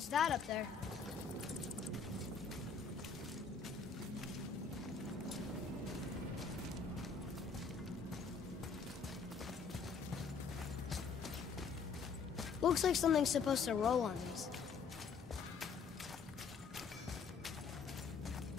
What's that up there? Looks like something's supposed to roll on these.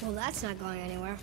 Well, that's not going anywhere.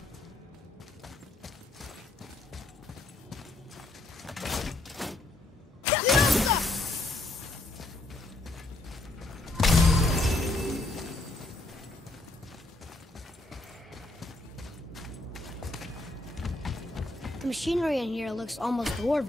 The machinery in here looks almost dwarven.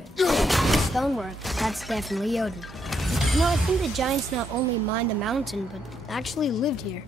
Stonework, that's definitely Jotun. You know, I think the giants not only mined the mountain, but actually lived here.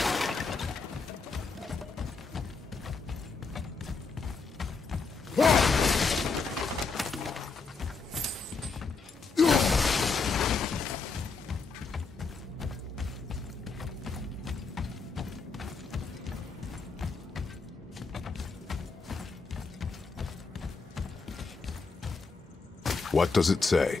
What does it say?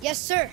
Yes, sir.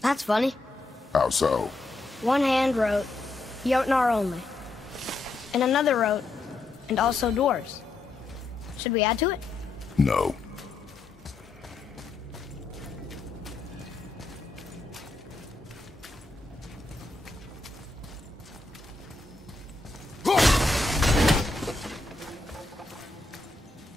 That's funny. How so? One hand wrote, Jotnar only. And another wrote, and also dwarves. Should we add to it? No.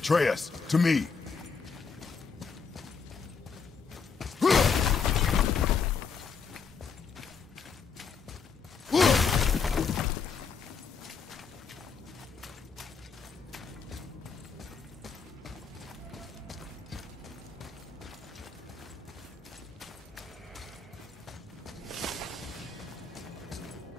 Atreus, to me.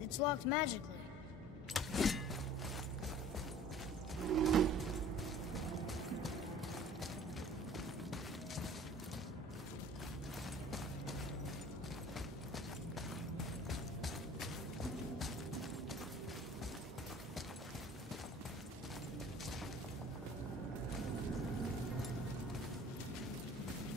It's locked magically.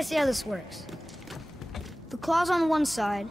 I see how this works. The claw's on one side,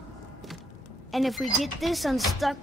and if we get this unstuck...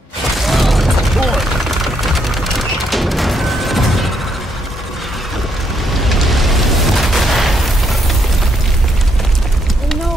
Oh no!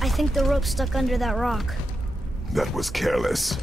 I think the rope stuck under that rock. That was careless.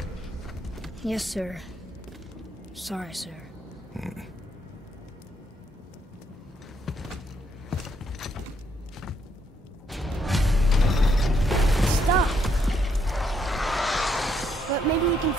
Yes, sir. Sorry, sir.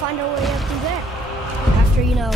Find our way up through there. After, you know,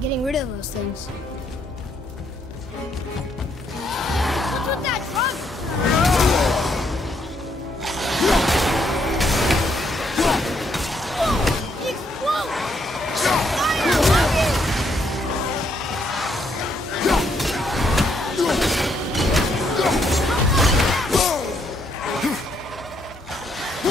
getting rid of those things.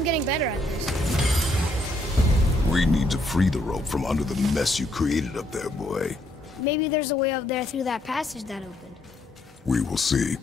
I'm getting better at this. We need to free the rope from under the mess you created up there, boy. Maybe there's a way up there through that passage that opened. We will see.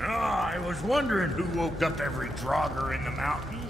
Ah, I was wondering who woke up every draugr in the mountain.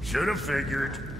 Should have figured.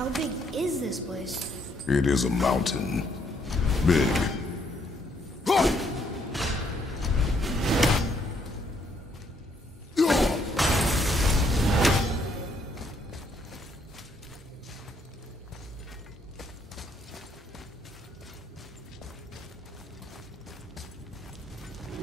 How big is this place? It is a mountain. Big.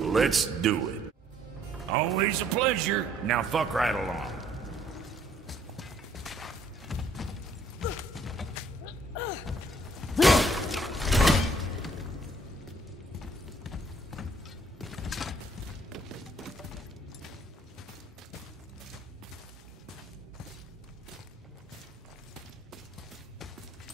Let's do it. Always a pleasure. Now fuck right along.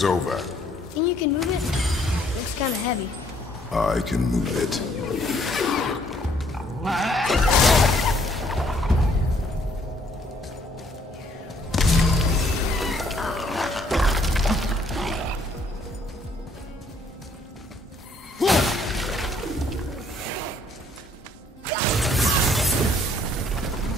Is over. Think you can move it? Looks kind of heavy. I can move it.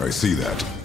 I see that.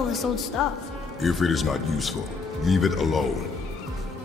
All this old stuff. If it is not useful, leave it alone.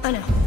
I know.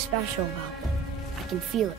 Special about them. I can feel it.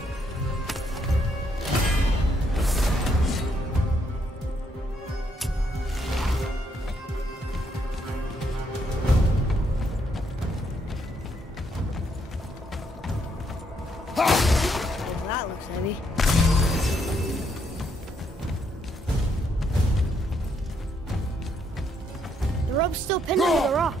rope's still pinned to the rock.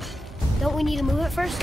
Don't we need to move it first?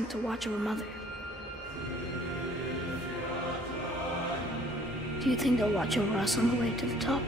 I to watch over Mother. Do you think they'll watch over us on the way to the top?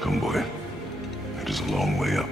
Come, boy. It is a long way up.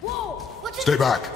Whoa! Stay back.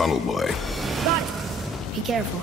Tunnel, boy. It. Be careful.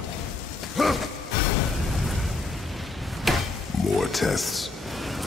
More tests.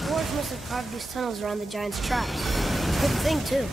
Dwarves must have carved these tunnels around the giant's traps. Good thing, too.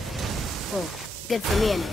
Well, good for me, anyway.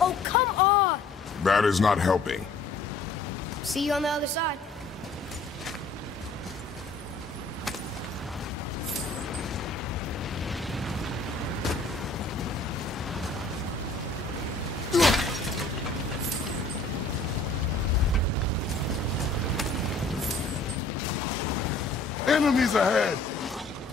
Oh, come on! That is not helping. See you on the other side.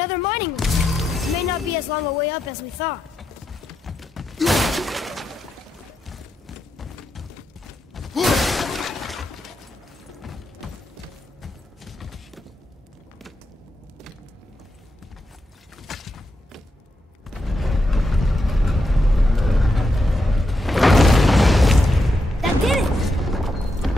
Another mining. It may not be as long a way up as we thought.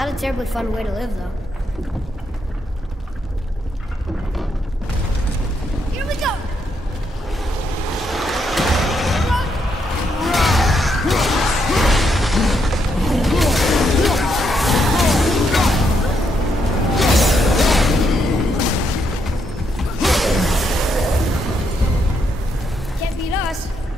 Not a terribly fun way to live, though.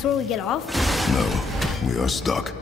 This where we get off? No, we are stuck.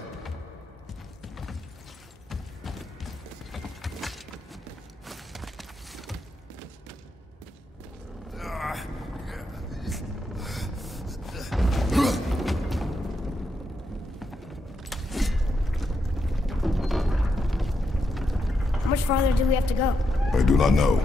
How much farther do we have to go? I do not know.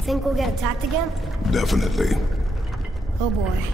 Think we'll get attacked again? Definitely. Oh boy.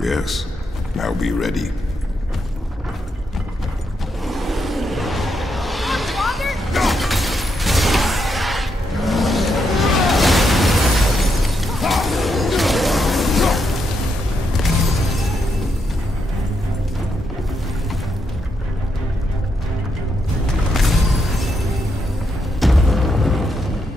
Yes. Now be ready.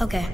Okay.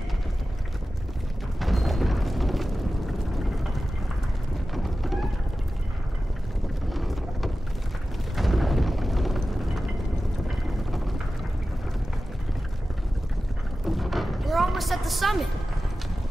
We're almost at the summit.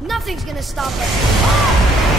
Nothing's gonna stop us.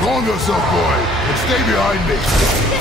Calm yourself, boy, and stay behind me.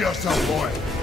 Yourself, boy.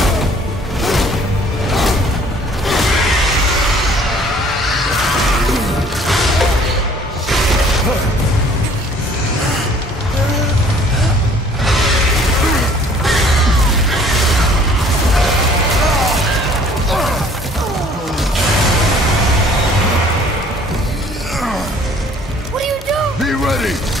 Doing?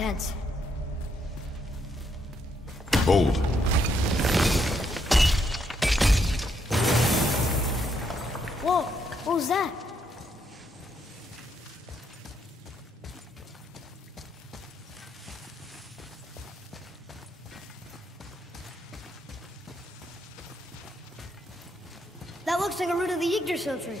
Like a root of the Yggdrasil tree.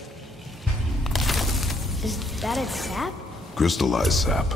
Is that its sap? Crystallized sap.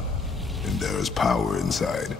And there is power inside.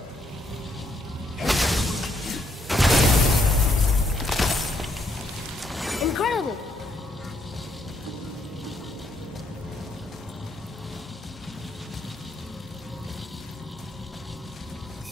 Incredible!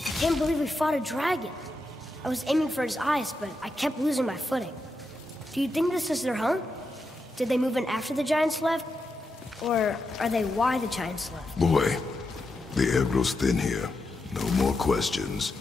I can't believe we fought a dragon. I was aiming for his eyes, but I kept losing my footing. Do you think this is their home? Did they move in after the giants left? Or are they why the giants left? Boy, the air grows thin here. No more questions.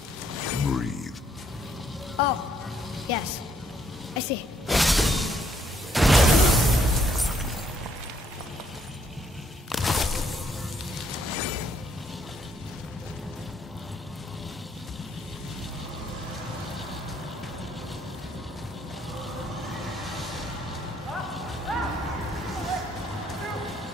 Breathe. Oh, yes. I see.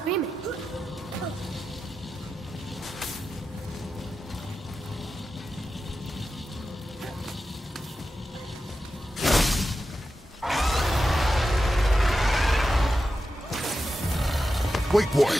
Screaming. Wait, boy.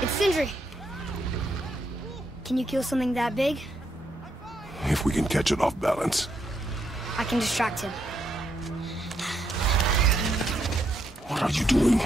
It's Sindri. Can you kill something that big? If we can catch it off balance. I can distract him. What are you doing?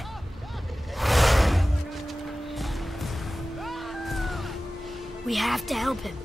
We have to help him.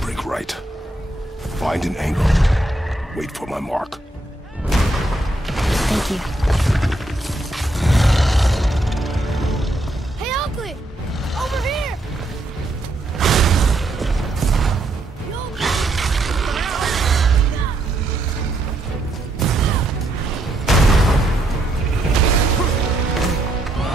Break right. Find an angle. Wait for my mark. Thank you.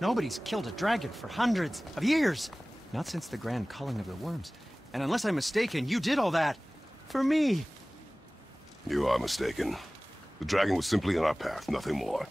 Nobody's killed a dragon for hundreds of years. Not since the grand culling of the worms. And unless I'm mistaken, you did all that for me. You are mistaken. The dragon was simply in our path, nothing more.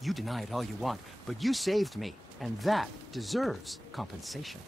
You deny it all you want, but you saved me, and that deserves compensation.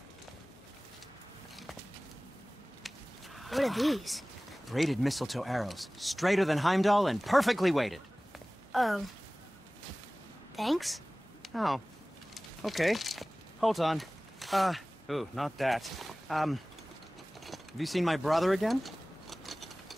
What are these? Braided mistletoe arrows, straighter than Heimdall and perfectly weighted. Oh. Thanks? Oh. Okay. Hold on. Uh, ooh, not that. Um, have you seen my brother again?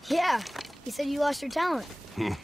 Yeah, he said you lost your talent.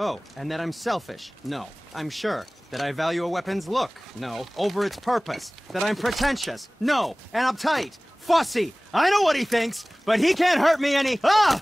Oh, and that I'm selfish? No, I'm sure. That I value a weapon's look? No. Over its purpose? That I'm pretentious? No. And uptight? Fussy? I know what he thinks, but he can't hurt me any- Ah!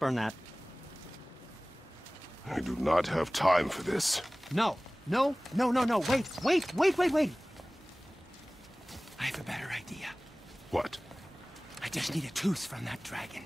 Burn that. I do not have time for this. No. No, no, no, no. Wait, wait, wait, wait, wait. I have a better idea. What? I just need a tooth from that dragon.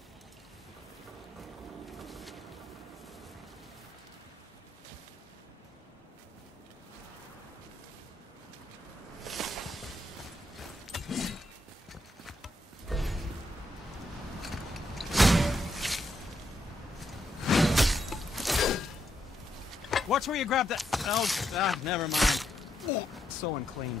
Watch where you grab that. Oh, ah, never mind. So unclean.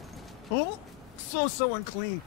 Oh, so, so unclean.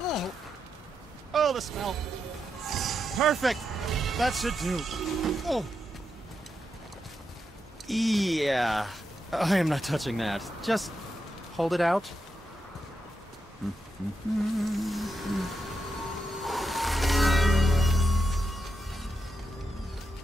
Oh, oh, the smell. Perfect. That should do. Oh. Yeah. I am not touching that. Just hold it out.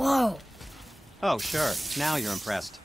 Whoa. Oh, sure. Now you're impressed.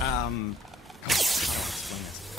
Um...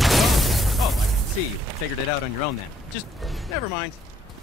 Oh, oh, I can see. You figured it out on your own then. Just, never mind.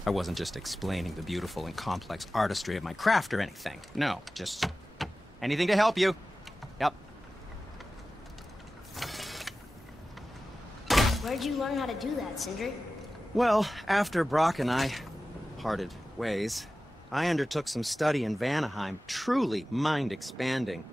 I wasn't just explaining the beautiful and complex artistry of my craft or anything. No, just anything to help you. Yep. Where'd you learn how to do that, Sindri? Well, after Brok and I parted ways, I undertook some study in Vanaheim, truly mind-expanding.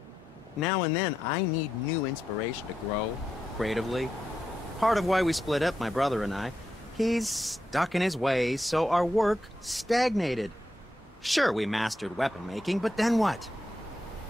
Now and then, I need new inspiration to grow, creatively. Part of why we split up, my brother and I. He's stuck in his ways, so our work stagnated. Sure, we mastered weapon making, but then what?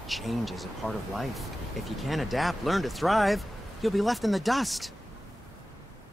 Change is a part of life. If you can't adapt, learn to thrive, you'll be left in the dust.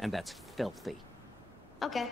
And that's filthy. Okay.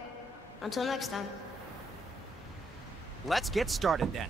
Until next time. Let's get started then.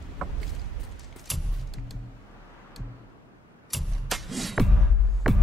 Can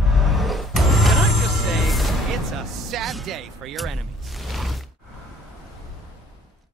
I just say, it's a sad day for your enemy.